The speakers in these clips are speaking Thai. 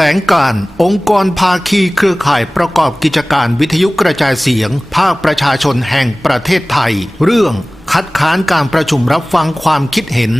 ลงการ องค์กรภาคีเครือข่ายประกอบกิจการวิทยุกระจายเสียง ภาคประชาชนแห่งประเทศไทย เรื่องคัดค้านการประชุมรับฟังความคิดเห็น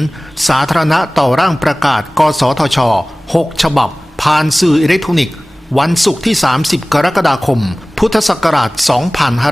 สาธารณะต่อร่างประกาศ กสทช 6 ฉบับ ผ่านสื่ออิเล็กทรอนิกส์ วันศุกร์ที่ 30 กรกฎาคม พุทธศักราช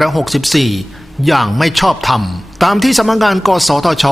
2564 อย่างไม่ชอบธรรม ตามที่สำนักงาน กสทช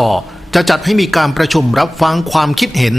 จะจัดให้มีการประชุมรับฟังความคิดเห็น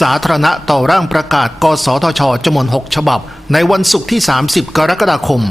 สาธารณะต่อร่างประกาศ กสทชจำนวน 6 ฉบับ ในวันศุกร์ที่ 30 กรกฎาคม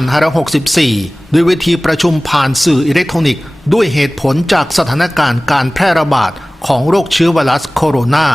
2564 ด้วยเวทีประชุมผ่านสื่ออิเล็กทรอนิกส์ด้วยเหตุผลจากสถานการณ์การแพร่ระบาดของโรคเชื้อไวรัสโคโรนา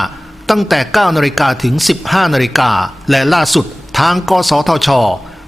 ตั้งแต่ 9 นาฬิกาถึง 15 นาฬิกา และล่าสุดทางกสทช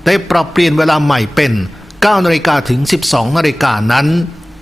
ได้ปรับเปลี่ยนเวลาใหม่เป็น 9 นาฬิกาถึง 12 นาฬิกานั้น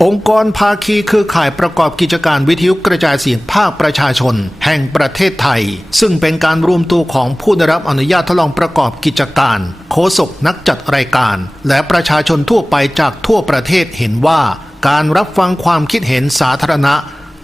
องค์กรภาคีเครือข่ายประกอบกิจการวิทยุกระจายเสียงภาคประชาชน แห่งประเทศไทย ซึ่งเป็นการรวมตัวของผู้ได้รับอนุญาตทดลองประกอบกิจการ โฆษกนักจัดรายการ และประชาชนทั่วไปจากทั่วประเทศเห็นว่า การรับฟังความคิดเห็นสาธารณะ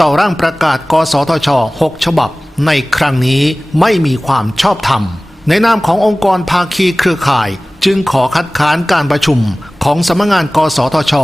ต่อร่างประกาศกสทช 6 ฉบับ ในครั้งนี้ไม่มีความชอบธรรม ในนามขององค์กรภาคีเครือข่าย จึงขอคัดค้านการประชุมของสำนักงาน กสทช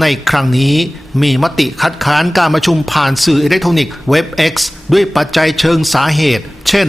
ในครั้งนี้มีมติคัดค้านการประชุมผ่านสื่ออิเล็กทรอนิกส์เว็บ X ด้วยปัจจัยเชิงสาเหตุ เช่น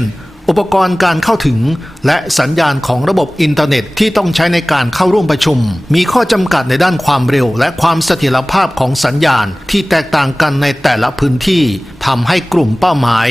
อุปกรณ์การเข้าถึง และสัญญาณของระบบอินเทอร์เน็ตที่ต้องใช้ในการเข้าร่วมประชุม มีข้อจำกัดในด้านความเร็ว และความเสถียรภาพของสัญญาณที่แตกต่างกันในแต่ละพื้นที่ทำให้กลุ่มเป้าหมาย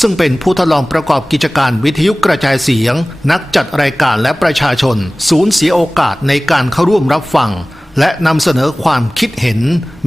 ซึ่งเป็นผู้ทดลองประกอบกิจการวิทยุกระจายเสียง นักจัดรายการและประชาชน สูญเสียโอกาสในการเข้าร่วมรับฟัง และนำเสนอความคิดเห็น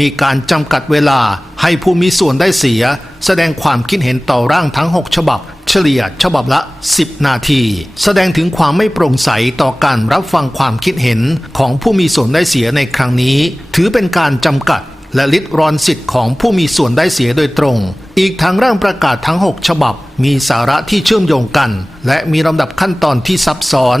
มีการจำกัดเวลาให้ผู้มีส่วนได้เสีย แสดงความคิดเห็นต่อร่างทั้ง 6 ฉบับ เฉลี่ยฉบับละ 10 นาที แสดงถึงความไม่โปร่งใสต่อการรับฟังความคิดเห็นของผู้มีส่วนได้เสียในครั้งนี้ ถือเป็นการจำกัด และลิดรอนสิทธิ์ของผู้มีส่วนได้เสียโดยตรง อีกทางร่างประกาศทั้ง 6 ฉบับ มีสาระที่เชื่อมโยงกัน และมีลำดับขั้นตอนที่ซับซ้อน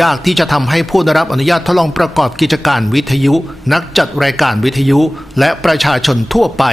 ยากที่จะทำให้ผู้ได้รับอนุญาตทดลองประกอบกิจการวิทยุ นักจัดรายการวิทยุ และประชาชนทั่วไป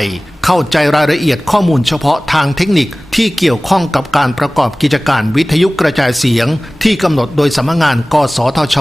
เข้าใจรายละเอียดข้อมูลเฉพาะทางเทคนิคที่เกี่ยวข้องกับการประกอบกิจการวิทยุกระจายเสียง ที่กำหนดโดยสำนักงาน กสทช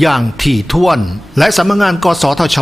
อย่างถี่ถ้วน และสำนักงาน กสทช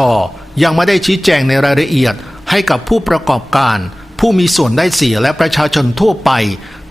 ยังไม่ได้ชี้แจงในรายละเอียดให้กับผู้ประกอบการ ผู้มีส่วนได้เสียและประชาชนทั่วไป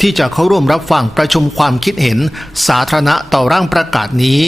ที่จะเข้าร่วมรับฟังประชุมความคิดเห็น สาธารณะต่อร่างประกาศนี้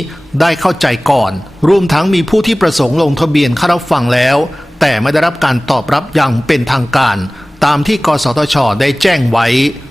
ได้เข้าใจก่อน รวมทั้งมีผู้ที่ประสงค์ลงทะเบียนเข้ารับฟังแล้ว แต่ไม่ได้รับการตอบรับอย่างเป็นทางการตามที่กสทช ได้แจ้งไว้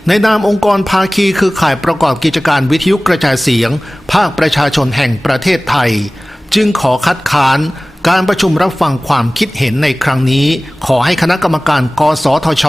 ในนามองค์กรภาคีคือข่ายประกอบกิจการวิทยุกระจายเสียง ภาคประชาชนแห่งประเทศไทย จึงขอคัดค้าน การประชุมรับฟังความคิดเห็นในครั้งนี้ ขอให้คณะกรรมการกสทช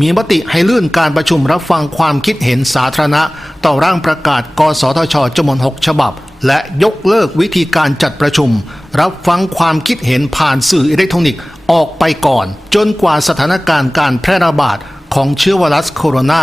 มีมติให้ลื่นการประชุมรับฟังความคิดเห็นสาธารณะ ต่อร่างประกาศกสทชจำนวน6ฉบับ และยกเลิกวิธีการจัดประชุม รับฟังความคิดเห็นผ่านสื่ออิเล็กทรอนิกส์ออกไปก่อน จนกว่าสถานการณ์การแพร่ระบาดของเชื้อไวรัสโคโรนา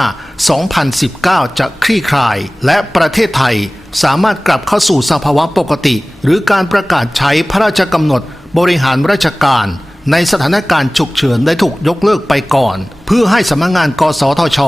2019 จะคลี่คลาย และประเทศไทย สามารถกลับเข้าสู่สภาวะปกติ หรือการประกาศใช้พระราชกำหนดบริหารราชการ ในสถานการณ์ฉุกเฉินได้ถูกยกเลิกไปก่อน เพื่อให้สำนักงานกสทช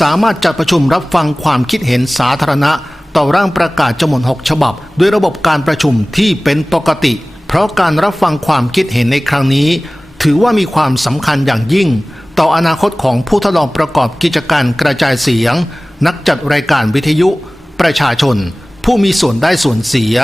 สามารถจัดประชุมรับฟังความคิดเห็นสาธารณะ ต่อร่างประกาศจำนวน6ฉบับ ด้วยระบบการประชุมที่เป็นปกติ เพราะการรับฟังความคิดเห็นในครั้งนี้ ถือว่ามีความสำคัญอย่างยิ่ง ต่ออนาคตของผู้ทดลองประกอบกิจการกระจายเสียง นักจัดรายการวิทยุ ประชาชน ผู้มีส่วนได้ส่วนเสีย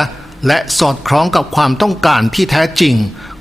และสอดคล้องกับความต้องการที่แท้จริง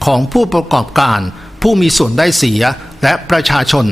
ของผู้ประกอบการ ผู้มีส่วนได้เสียและประชาชน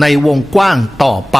ในวงกว้างต่อไป